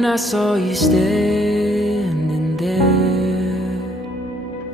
when I saw you standing there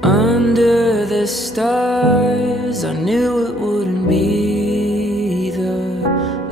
Under the stars. I knew it wouldn't be the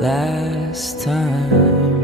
last time.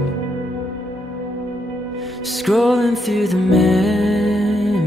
Scrolling through the memories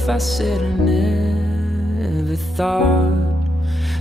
if I said I never thought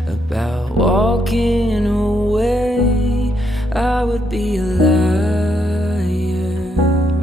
about walking away, I would be a liar,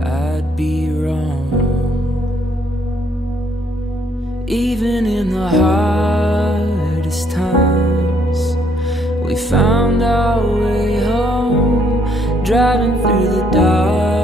I'd be wrong. Even in the hardest times, we found our way home driving through the dark.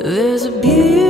There's a beauty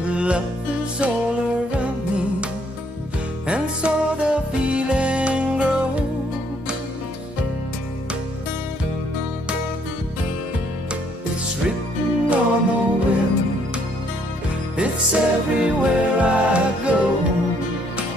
love is all around me, and so the feeling grows. It's written on the wind, it's everywhere I go.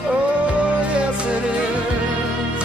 Oh, yes, it is.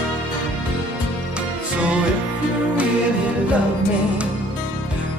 So if you really love me,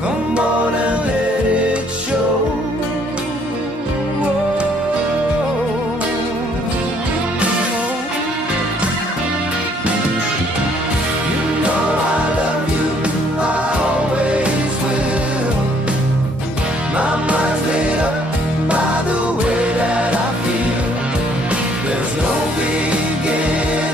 come on and live.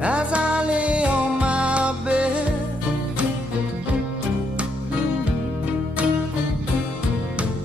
as I lay on my bed.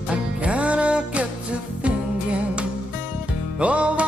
I kinda get to thinking, oh.